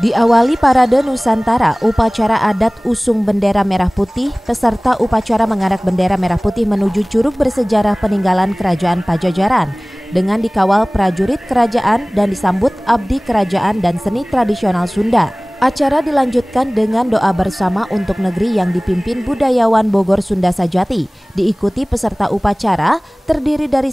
Diawali Parade Nusantara, upacara adat usung bendera merah putih, peserta upacara mengarak bendera merah putih menuju curug bersejarah peninggalan kerajaan Pajajaran dengan dikawal prajurit kerajaan dan disambut abdi kerajaan dan seni tradisional Sunda. Acara dilanjutkan dengan doa bersama untuk negeri yang dipimpin budayawan Bogor Sunda Sajati. Diikuti peserta upacara terdiri dari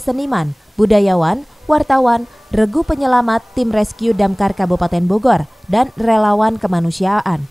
seniman, budayawan, wartawan, regu penyelamat tim rescue Damkar Kabupaten Bogor, dan relawan kemanusiaan.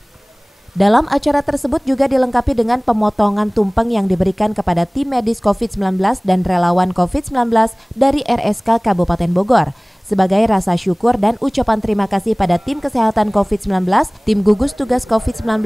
Dalam acara tersebut juga dilengkapi dengan pemotongan tumpeng yang diberikan kepada tim medis COVID-19 dan relawan COVID-19 dari RSK Kabupaten Bogor sebagai rasa syukur dan ucapan terima kasih pada tim kesehatan COVID-19, tim gugus tugas COVID-19,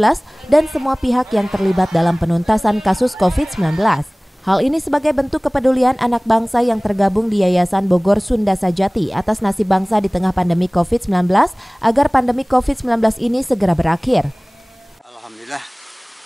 dan semua pihak yang terlibat dalam penuntasan kasus COVID-19. Hal ini sebagai bentuk kepedulian anak bangsa yang tergabung di Yayasan Bogor Sunda Sajati atas nasib bangsa di tengah pandemi COVID-19 agar pandemi COVID-19 ini segera berakhir. Alhamdulillah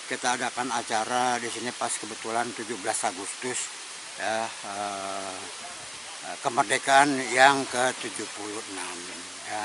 kita adakan acara di sini pas kebetulan 17 Agustus ya eh, kemerdekaan yang ke-76 ya.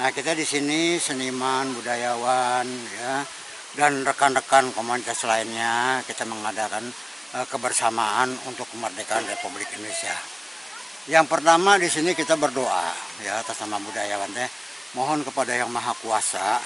Nah, kita di sini seniman, budayawan ya dan rekan-rekan komunitas lainnya kita mengadakan Eh, kebersamaan untuk kemerdekaan Republik Indonesia. Yang pertama di sini kita berdoa ya atas nama budayawan teh mohon kepada yang maha kuasa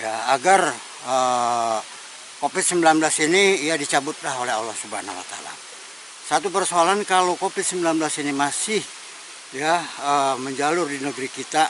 ya agar uh, COVID-19 ini ya dicabutlah oleh Allah Subhanahu wa taala. Satu persoalan kalau COVID-19 ini masih ya uh, menjalur di negeri kita,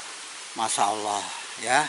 masya Allah ya.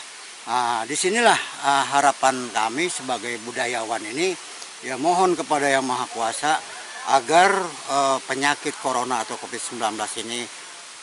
Uh, di sinilah uh, harapan kami sebagai budayawan ini ya mohon kepada yang maha kuasa agar uh, penyakit corona atau covid-19 ini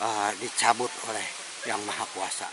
uh, dicabut oleh yang maha kuasa.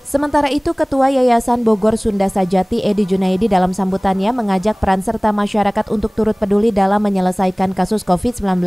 Sementara itu, Ketua Yayasan Bogor Sunda Sajati Edi Junaidi dalam sambutannya mengajak peran serta masyarakat untuk turut peduli dalam menyelesaikan kasus COVID-19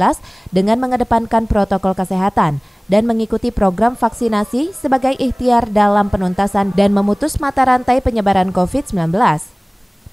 dengan mengedepankan protokol kesehatan dan mengikuti program vaksinasi sebagai ikhtiar dalam penuntasan dan memutus mata rantai penyebaran COVID-19.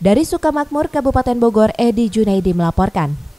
Dari Sukamakmur, Kabupaten Bogor, Edi Junaidi melaporkan.